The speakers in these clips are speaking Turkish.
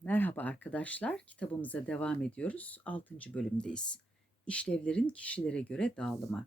Merhaba arkadaşlar, kitabımıza devam ediyoruz. 6. bölümdeyiz. İşlevlerin kişilere göre dağılımı.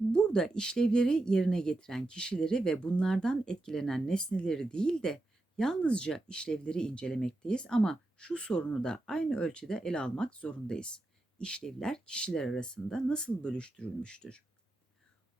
Burada işlevleri yerine getiren kişileri ve bunlardan etkilenen nesneleri değil de yalnızca işlevleri incelemekteyiz ama şu sorunu da aynı ölçüde ele almak zorundayız. İşlevler kişiler arasında nasıl bölüştürülmüştür?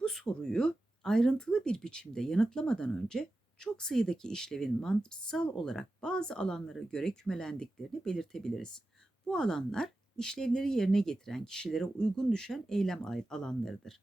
Bu soruyu ayrıntılı bir biçimde yanıtlamadan önce çok sayıdaki işlevin mantıksal olarak bazı alanlara göre kümelendiklerini belirtebiliriz. Bu alanlar işlevleri yerine getiren kişilere uygun düşen eylem alanlarıdır.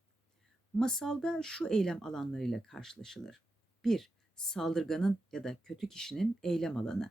Masalda şu eylem alanlarıyla karşılaşılır. 1. Saldırganın ya da kötü kişinin eylem alanı.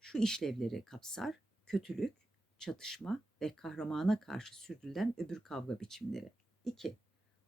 Şu işlevleri kapsar, kötülük, çatışma ve kahramana karşı sürdürülen öbür kavga biçimleri. 2.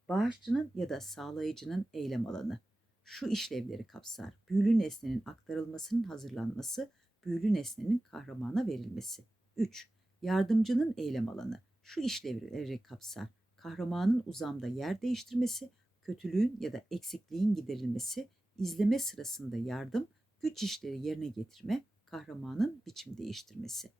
Bağışçının ya da sağlayıcının eylem alanı şu işlevleri kapsar. Büyülü nesnenin aktarılmasının hazırlanması, büyülü nesnenin kahramana verilmesi. 3. Yardımcının eylem alanı. Şu işlevleri kapsar. Kahramanın uzamda yer değiştirmesi, kötülüğün ya da eksikliğin giderilmesi, izleme sırasında yardım, güç işleri yerine getirme, kahramanın biçim değiştirmesi.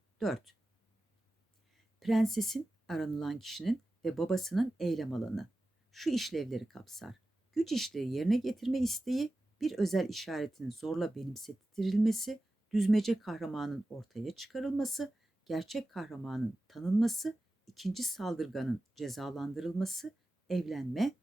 4. Prensesin aranılan kişinin ve babasının eylem alanı. Şu işlevleri kapsar güç işleri yerine getirme isteği, bir özel işaretin zorla benimsettirilmesi, düzmece kahramanın ortaya çıkarılması, gerçek kahramanın tanınması, ikinci saldırganın cezalandırılması, evlenme,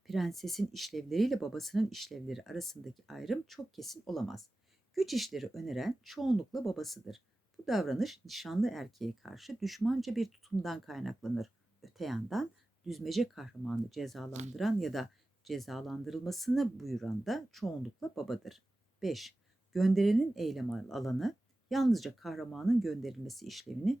prensesin işlevleriyle babasının işlevleri arasındaki ayrım çok kesin olamaz. Güç işleri öneren çoğunlukla babasıdır. Bu davranış nişanlı erkeğe karşı düşmanca bir tutumdan kaynaklanır. Öte yandan düzmece kahramanı cezalandıran ya da cezalandırılmasını buyuran da çoğunlukla babadır. 5. Gönderenin eylem alanı yalnızca kahramanın gönderilmesi işlemini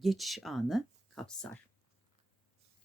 geçiş anı kapsar.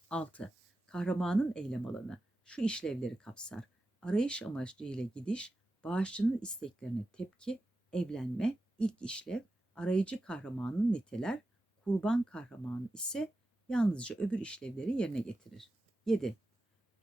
6. Kahramanın eylem alanı şu işlevleri kapsar. Arayış amacıyla gidiş, bağışçının isteklerine tepki, evlenme, ilk işlev, arayıcı kahramanın niteler, kurban kahramanı ise yalnızca öbür işlevleri yerine getirir. 7.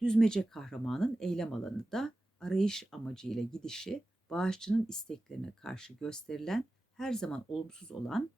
Düzmece kahramanın eylem alanı da arayış amacıyla gidişi, bağışçının isteklerine karşı gösterilen her zaman olumsuz olan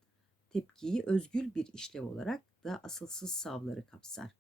tepkiyi özgül bir işlev olarak da asılsız savları kapsar.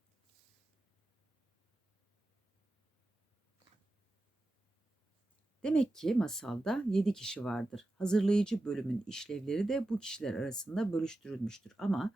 Demek ki masalda 7 kişi vardır. Hazırlayıcı bölümün işlevleri de bu kişiler arasında bölüştürülmüştür. Ama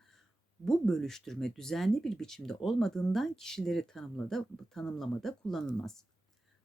bu bölüştürme düzenli bir biçimde olmadığından kişileri tanımlada, tanımlamada kullanılmaz.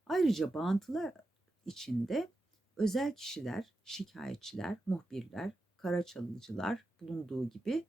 Ayrıca bağıntılar içinde özel kişiler, şikayetçiler, muhbirler, karaçalıcılar bulunduğu gibi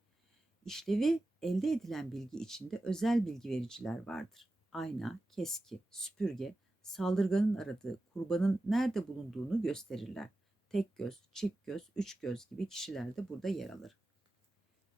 işlevi elde edilen bilgi içinde özel bilgi vericiler vardır. Ayna, keski, süpürge, saldırganın aradığı kurbanın nerede bulunduğunu gösterirler. Tek göz, çift göz, üç göz gibi kişiler de burada yer alır.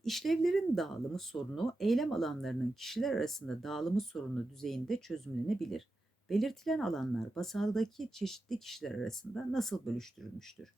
İşlevlerin dağılımı sorunu eylem alanlarının kişiler arasında dağılımı sorunu düzeyinde çözümlenebilir. Belirtilen alanlar basaldaki çeşitli kişiler arasında nasıl bölüştürülmüştür?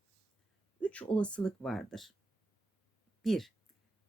Üç olasılık vardır. 1.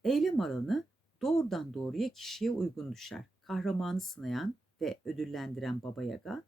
Eylem alanı doğrudan doğruya kişiye uygun düşer. Kahramanı sınayan ve ödüllendiren Baba Yaga,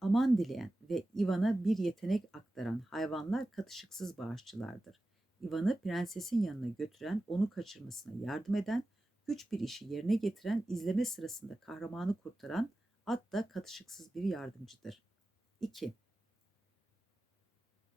aman dileyen ve Ivan'a bir yetenek aktaran hayvanlar katışıksız bağışçılardır. Ivan'ı prensesin yanına götüren, onu kaçırmasına yardım eden, güç bir işi yerine getiren, izleme sırasında kahramanı kurtaran at da katışıksız bir yardımcıdır. 2.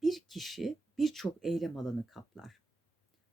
Bir kişi birçok eylem alanı kaplar.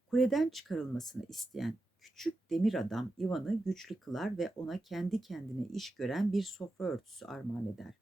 Kuleden çıkarılmasını isteyen küçük demir adam Ivan'ı güçlü kılar ve ona kendi kendine iş gören bir sofra örtüsü armağan eder.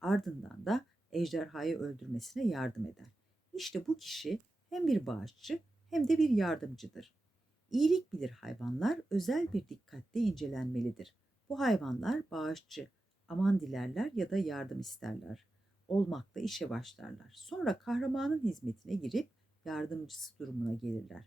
Ardından da ejderhayı öldürmesine yardım eder. İşte bu kişi hem bir bağışçı hem de bir yardımcıdır. İyilik bilir hayvanlar özel bir dikkatle incelenmelidir. Bu hayvanlar bağışçı, aman dilerler ya da yardım isterler. Olmakla işe başlarlar. Sonra kahramanın hizmetine girip yardımcısı durumuna gelirler.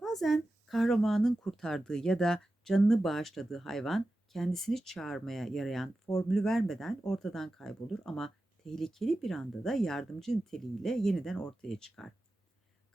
Bazen kahramanın kurtardığı ya da canını bağışladığı hayvan kendisini çağırmaya yarayan formülü vermeden ortadan kaybolur ama tehlikeli bir anda da yardımcı niteliğiyle yeniden ortaya çıkar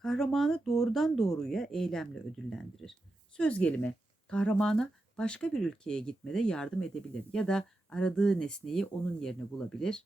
kahramanı doğrudan doğruya eylemle ödüllendirir. Söz gelimi kahramana başka bir ülkeye gitmede yardım edebilir ya da aradığı nesneyi onun yerine bulabilir.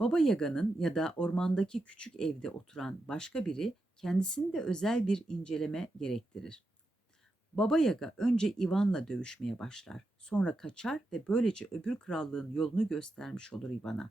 Baba Yaga'nın ya da ormandaki küçük evde oturan başka biri kendisini de özel bir inceleme gerektirir. Baba Yaga önce Ivan'la dövüşmeye başlar. Sonra kaçar ve böylece öbür krallığın yolunu göstermiş olur Ivan'a.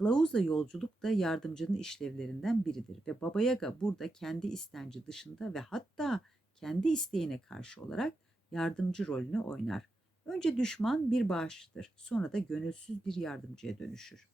Kılavuzla yolculuk da yardımcının işlevlerinden biridir ve Baba Yaga burada kendi istenci dışında ve hatta kendi isteğine karşı olarak yardımcı rolünü oynar. Önce düşman bir bağışçıdır, sonra da gönülsüz bir yardımcıya dönüşür.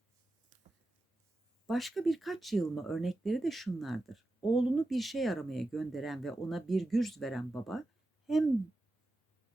Başka birkaç yığılma örnekleri de şunlardır. Oğlunu bir şey aramaya gönderen ve ona bir gürz veren baba hem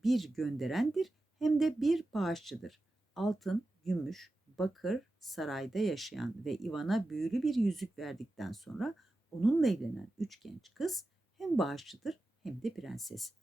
bir gönderendir hem de bir bağışçıdır. Altın, gümüş, bakır sarayda yaşayan ve Ivan'a büyülü bir yüzük verdikten sonra onunla evlenen üç genç kız hem bağışçıdır hem de prenses.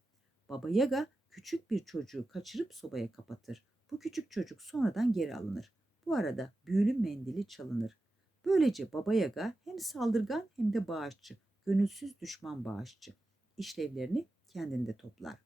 Baba Yaga küçük bir çocuğu kaçırıp sobaya kapatır. Bu küçük çocuk sonradan geri alınır. Bu arada büyülü mendili çalınır. Böylece Baba Yaga hem saldırgan hem de bağışçı, gönülsüz düşman bağışçı. İşlevlerini kendinde toplar.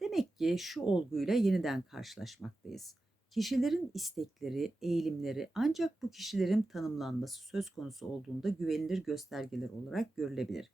Demek ki şu olguyla yeniden karşılaşmaktayız. Kişilerin istekleri, eğilimleri ancak bu kişilerin tanımlanması söz konusu olduğunda güvenilir göstergeler olarak görülebilir.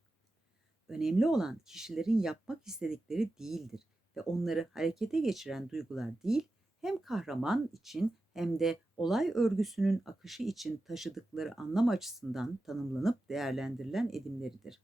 Önemli olan kişilerin yapmak istedikleri değildir ve onları harekete geçiren duygular değil, hem kahraman için hem de olay örgüsünün akışı için taşıdıkları anlam açısından tanımlanıp değerlendirilen edimleridir.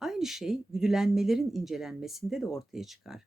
Aynı şey güdülenmelerin incelenmesinde de ortaya çıkar.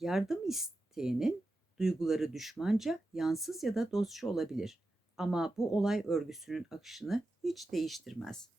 Yardım isteyenin duyguları düşmanca, yansız ya da dostçu olabilir. Ama bu olay örgüsünün akışını hiç değiştirmez.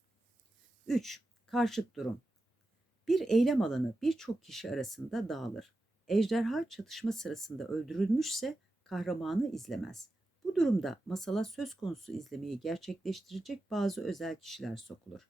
3. Karşıt durum. Bir eylem alanı birçok kişi arasında dağılır. Ejderha çatışma sırasında öldürülmüşse kahramanı izlemez. Bu durumda masala söz konusu izlemeyi gerçekleştirecek bazı özel kişiler sokulur.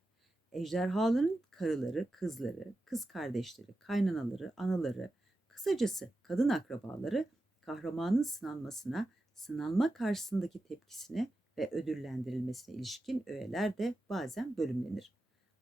Ejderhaların karıları, kızları, kız kardeşleri, kaynanaları, anaları, kısacası kadın akrabaları kahramanın sınanmasına, sınanma karşısındaki tepkisine ve ödüllendirilmesine ilişkin öğeler de bazen bölümlenir.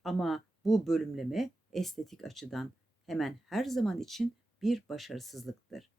Ama bu bölümleme estetik açıdan hemen her zaman için bir başarısızlıktır.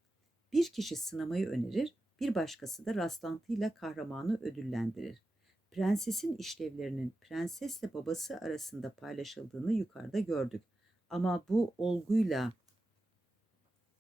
Bir kişi sınamayı önerir, bir başkası da rastlantıyla kahramanı ödüllendirir. Prensesin işlevlerinin prensesle babası arasında paylaşıldığını yukarıda gördük. Ama bu olguyla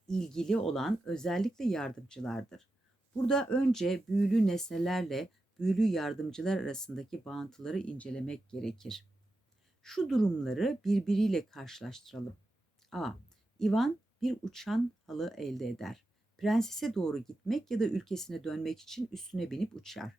ilgili olan özellikle yardımcılardır. Burada önce büyülü nesnelerle büyülü yardımcılar arasındaki bağıntıları incelemek gerekir. Şu durumları birbiriyle karşılaştıralım. A. Ivan bir uçan halı elde eder. Prensese doğru gitmek ya da ülkesine dönmek için üstüne binip uçar.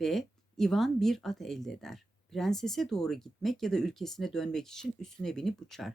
B. Ivan bir at elde eder. Prensese doğru gitmek ya da ülkesine dönmek için üstüne binip uçar.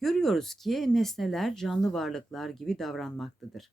Görüyoruz ki nesneler canlı varlıklar gibi davranmaktadır.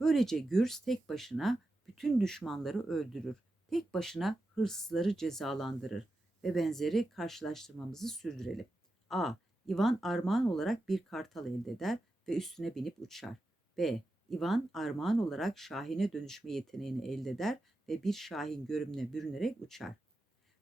Böylece Gürs tek başına bütün düşmanları öldürür. Tek başına hırsızları cezalandırır ve benzeri karşılaştırmamızı sürdürelim. A. Ivan armağan olarak bir kartal elde eder ve üstüne binip uçar. B. Ivan armağan olarak şahine dönüşme yeteneğini elde eder ve bir şahin görünümüne bürünerek uçar.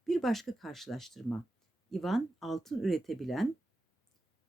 Bir başka karşılaştırma. Ivan altın üretebilen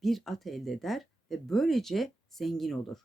bir at elde eder ve böylece zengin olur.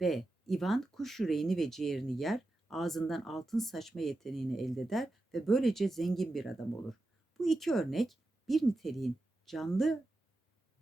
B. Ivan kuş yüreğini ve ciğerini yer, ağzından altın saçma yeteneğini elde eder ve böylece zengin bir adam olur. Bu iki örnek bir niteliğin canlı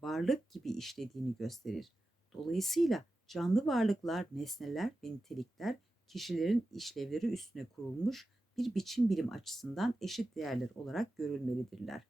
varlık gibi işlediğini gösterir. Dolayısıyla canlı varlıklar, nesneler ve nitelikler kişilerin işlevleri üstüne kurulmuş bir biçim bilim açısından eşit değerler olarak görülmelidirler.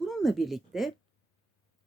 Bununla birlikte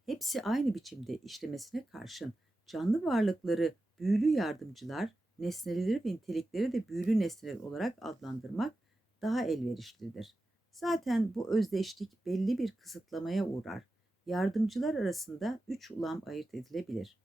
hepsi aynı biçimde işlemesine karşın canlı varlıkları büyülü yardımcılar, nesneleri ve nitelikleri de büyülü nesneler olarak adlandırmak daha elverişlidir. Zaten bu özdeşlik belli bir kısıtlamaya uğrar. Yardımcılar arasında üç ulam ayırt edilebilir.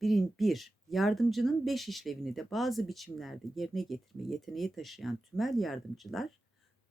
Birin, bir, yardımcının beş işlevini de bazı biçimlerde yerine getirme yeteneği taşıyan tümel yardımcılar,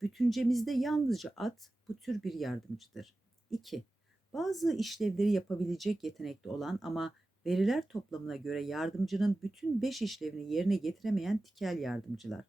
bütüncemizde yalnızca at bu tür bir yardımcıdır. 2. Bazı işlevleri yapabilecek yetenekte olan ama veriler toplamına göre yardımcının bütün beş işlevini yerine getiremeyen tikel yardımcılar.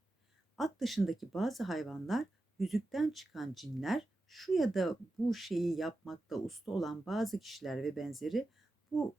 At dışındaki bazı hayvanlar, yüzükten çıkan cinler, şu ya da bu şeyi yapmakta usta olan bazı kişiler ve benzeri bu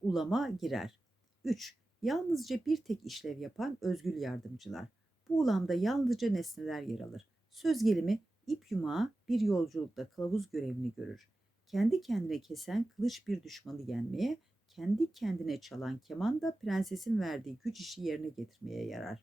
ulama girer. 3. Yalnızca bir tek işlev yapan özgül yardımcılar. Bu ulamda yalnızca nesneler yer alır. Söz gelimi ip yumağı bir yolculukta kılavuz görevini görür. Kendi kendine kesen kılıç bir düşmanı yenmeye, kendi kendine çalan keman da prensesin verdiği güç işi yerine getirmeye yarar.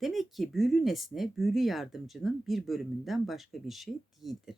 Demek ki büyülü nesne, büyülü yardımcının bir bölümünden başka bir şey değildir.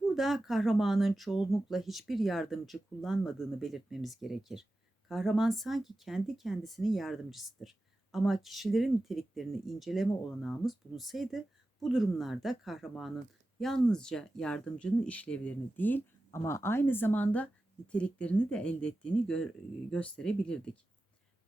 Burada kahramanın çoğunlukla hiçbir yardımcı kullanmadığını belirtmemiz gerekir. Kahraman sanki kendi kendisinin yardımcısıdır. Ama kişilerin niteliklerini inceleme olanağımız bulunsaydı bu durumlarda kahramanın yalnızca yardımcının işlevlerini değil ama aynı zamanda niteliklerini de elde ettiğini gö- gösterebilirdik.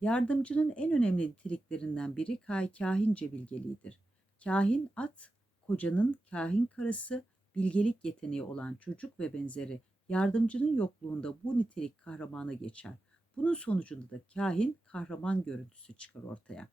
Yardımcının en önemli niteliklerinden biri kah- kahince bilgeliğidir. Kahin at, kocanın kahin karısı, bilgelik yeteneği olan çocuk ve benzeri yardımcının yokluğunda bu nitelik kahramana geçer. Bunun sonucunda da kahin kahraman görüntüsü çıkar ortaya.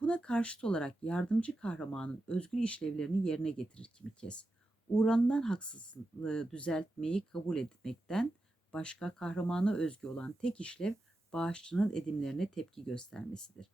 Buna karşıt olarak yardımcı kahramanın özgür işlevlerini yerine getirir kimi kez. Uğranılan haksızlığı düzeltmeyi kabul etmekten başka kahramana özgü olan tek işlev bağışçının edimlerine tepki göstermesidir.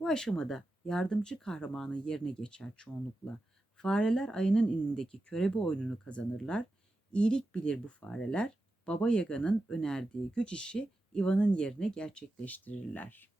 Bu aşamada yardımcı kahramanın yerine geçer çoğunlukla. Fareler ayının inindeki körebe oyununu kazanırlar. İyilik bilir bu fareler. Baba Yaga'nın önerdiği güç işi Ivan'ın yerine gerçekleştirirler.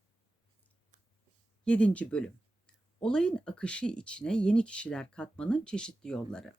7. Bölüm Olayın akışı içine yeni kişiler katmanın çeşitli yolları.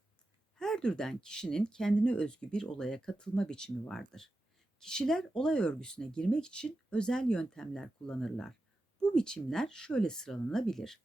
Her türden kişinin kendine özgü bir olaya katılma biçimi vardır. Kişiler olay örgüsüne girmek için özel yöntemler kullanırlar. Bu biçimler şöyle sıralanabilir.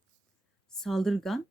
Saldırgan,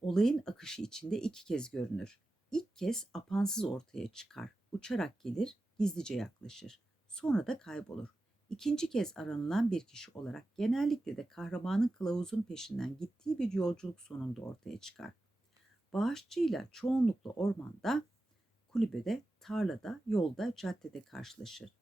olayın akışı içinde iki kez görünür. İlk kez apansız ortaya çıkar, uçarak gelir, gizlice yaklaşır. Sonra da kaybolur. İkinci kez aranılan bir kişi olarak genellikle de kahramanın kılavuzun peşinden gittiği bir yolculuk sonunda ortaya çıkar. Bağışçıyla çoğunlukla ormanda, kulübede, tarlada, yolda, caddede karşılaşır.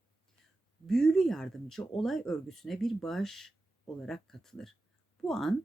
Büyülü yardımcı olay örgüsüne bir bağış olarak katılır. Bu an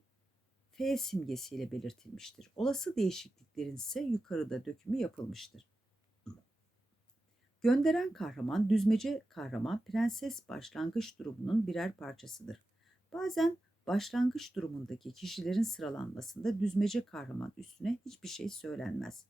F simgesiyle belirtilmiştir. Olası değişikliklerin ise yukarıda dökümü yapılmıştır. Gönderen kahraman, düzmece kahraman, prenses başlangıç durumunun birer parçasıdır. Bazen başlangıç durumundaki kişilerin sıralanmasında düzmece kahraman üstüne hiçbir şey söylenmez.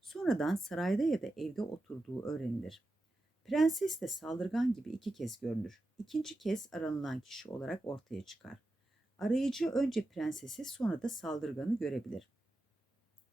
Sonradan sarayda ya da evde oturduğu öğrenilir. Prenses de saldırgan gibi iki kez görünür. İkinci kez aranılan kişi olarak ortaya çıkar. Arayıcı önce prensesi sonra da saldırganı görebilir.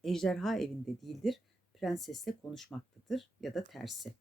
Ejderha evinde değildir, prensesle konuşmaktadır ya da tersi.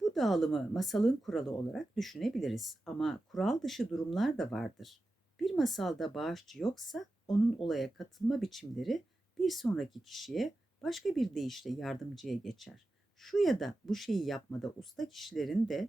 Bu dağılımı masalın kuralı olarak düşünebiliriz ama kural dışı durumlar da vardır. Bir masalda bağışçı yoksa onun olaya katılma biçimleri bir sonraki kişiye başka bir deyişle yardımcıya geçer. Şu ya da bu şeyi yapmada usta kişilerin de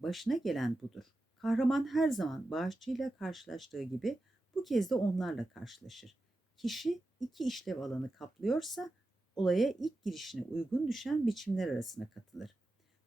başına gelen budur. Kahraman her zaman bağışçıyla karşılaştığı gibi bu kez de onlarla karşılaşır. Kişi iki işlev alanı kaplıyorsa olaya ilk girişine uygun düşen biçimler arasına katılır.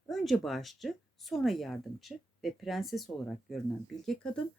Önce bağışçı, sonra yardımcı ve prenses olarak görünen bilge kadın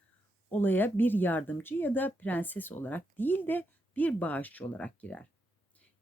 olaya bir yardımcı ya da prenses olarak değil de bir bağışçı olarak girer.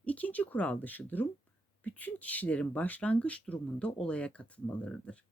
İkinci kural dışı durum bütün kişilerin başlangıç durumunda olaya katılmalarıdır.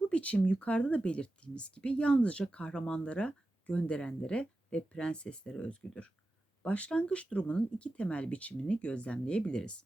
Bu biçim yukarıda da belirttiğimiz gibi yalnızca kahramanlara, gönderenlere ve prenseslere özgüdür. Başlangıç durumunun iki temel biçimini gözlemleyebiliriz.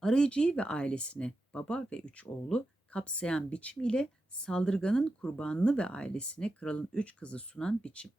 Arayıcıyı ve ailesini, baba ve üç oğlu kapsayan biçim ile saldırganın kurbanını ve ailesine kralın üç kızı sunan biçim.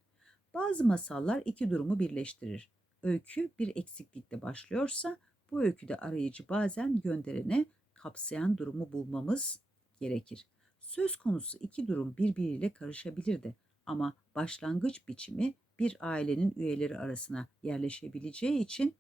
Bazı masallar iki durumu birleştirir. Öykü bir eksiklikle başlıyorsa bu öyküde arayıcı bazen gönderene kapsayan durumu bulmamız gerekir. Söz konusu iki durum birbiriyle karışabilir de ama başlangıç biçimi bir ailenin üyeleri arasına yerleşebileceği için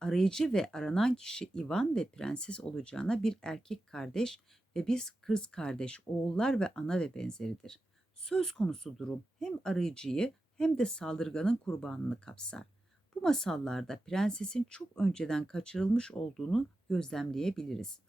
arayıcı ve aranan kişi Ivan ve prenses olacağına bir erkek kardeş ve bir kız kardeş, oğullar ve ana ve benzeridir. Söz konusu durum hem arayıcıyı hem de saldırganın kurbanını kapsar. Bu masallarda prensesin çok önceden kaçırılmış olduğunu gözlemleyebiliriz.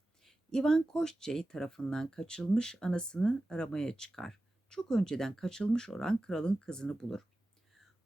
Ivan Koşçey tarafından kaçırılmış anasını aramaya çıkar. Çok önceden kaçırılmış olan kralın kızını bulur.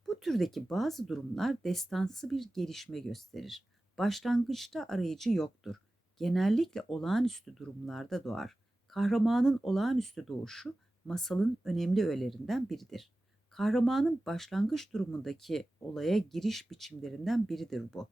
Bu türdeki bazı durumlar destansı bir gelişme gösterir. Başlangıçta arayıcı yoktur. Genellikle olağanüstü durumlarda doğar. Kahramanın olağanüstü doğuşu masalın önemli öğelerinden biridir. Kahramanın başlangıç durumundaki olaya giriş biçimlerinden biridir bu.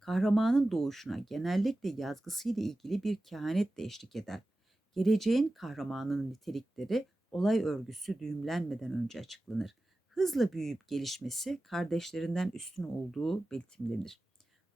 Kahramanın doğuşuna genellikle yazgısıyla ilgili bir kehanet de eşlik eder. Geleceğin kahramanının nitelikleri olay örgüsü düğümlenmeden önce açıklanır. Hızla büyüyüp gelişmesi kardeşlerinden üstün olduğu belirtimlenir.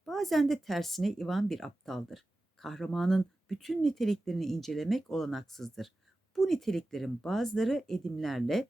Bazen de tersine Ivan bir aptaldır. Kahramanın bütün niteliklerini incelemek olanaksızdır. Bu niteliklerin bazıları edimlerle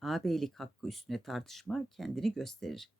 ağabeylik hakkı üstüne tartışma kendini gösterir.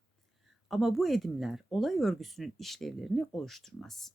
Ama bu edimler olay örgüsünün işlevlerini oluşturmaz.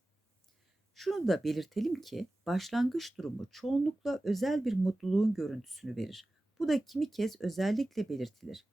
Şunu da belirtelim ki başlangıç durumu çoğunlukla özel bir mutluluğun görüntüsünü verir. Bu da kimi kez özellikle belirtilir.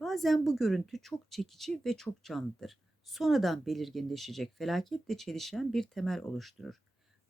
Bazen bu görüntü çok çekici ve çok canlıdır. Sonradan belirginleşecek felaketle çelişen bir temel oluşturur.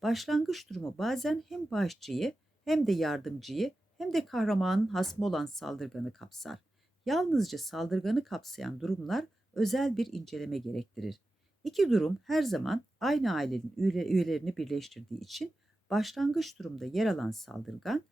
Başlangıç durumu bazen hem başçıyı hem de yardımcıyı hem de kahramanın hasmı olan saldırganı kapsar. Yalnızca saldırganı kapsayan durumlar özel bir inceleme gerektirir. İki durum her zaman aynı ailenin üyelerini birleştirdiği için başlangıç durumda yer alan saldırgan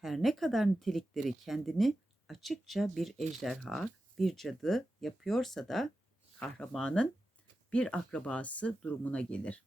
her ne kadar nitelikleri kendini açıkça bir ejderha, bir cadı yapıyorsa da kahramanın bir akrabası durumuna gelir.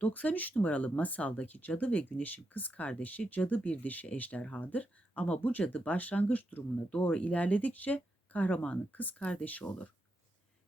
93 numaralı masaldaki cadı ve güneşin kız kardeşi cadı bir dişi ejderhadır ama bu cadı başlangıç durumuna doğru ilerledikçe kahramanın kız kardeşi olur.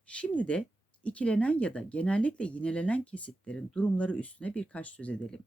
Şimdi de ikilenen ya da genellikle yinelenen kesitlerin durumları üstüne birkaç söz edelim.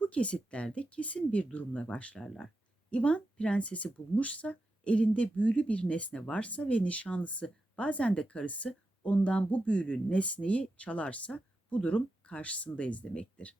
Bu kesitlerde kesin bir durumla başlarlar. Ivan prensesi bulmuşsa, elinde büyülü bir nesne varsa ve nişanlısı bazen de karısı ondan bu büyülü nesneyi çalarsa bu durum karşısındayız demektir.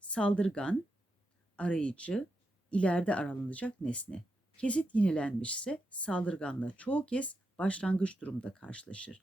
Saldırgan, arayıcı, ileride aranılacak nesne. Kesit yenilenmişse saldırganla çoğu kez başlangıç durumda karşılaşır.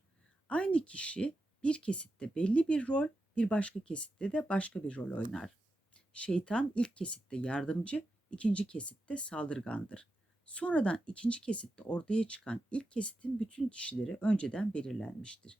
Aynı kişi bir kesitte belli bir rol, bir başka kesitte de başka bir rol oynar. Şeytan ilk kesitte yardımcı, ikinci kesitte saldırgandır. Sonradan ikinci kesitte ortaya çıkan ilk kesitin bütün kişileri önceden belirlenmiştir.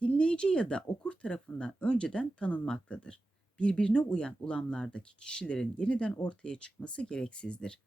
Dinleyici ya da okur tarafından önceden tanınmaktadır. Birbirine uyan ulamlardaki kişilerin yeniden ortaya çıkması gereksizdir.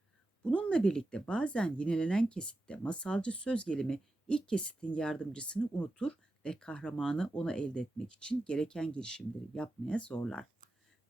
Bununla birlikte bazen yinelenen kesitte masalcı söz gelimi ilk kesitin yardımcısını unutur ve kahramanı onu elde etmek için gereken girişimleri yapmaya zorlar.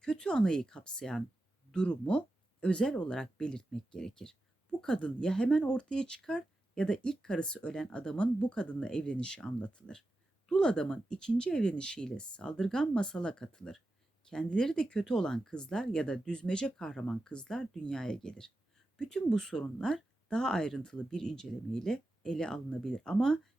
Kötü anayı kapsayan durumu özel olarak belirtmek gerekir. Bu kadın ya hemen ortaya çıkar ya da ilk karısı ölen adamın bu kadınla evlenişi anlatılır. Dul adamın ikinci evlenişiyle saldırgan masala katılır. Kendileri de kötü olan kızlar ya da düzmece kahraman kızlar dünyaya gelir. Bütün bu sorunlar daha ayrıntılı bir incelemeyle ele alınabilir ama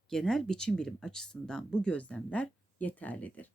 genel biçim bilim açısından bu gözlemler yeterlidir.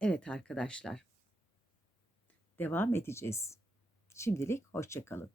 Evet arkadaşlar. Devam edeceğiz. Şimdilik hoşçakalın.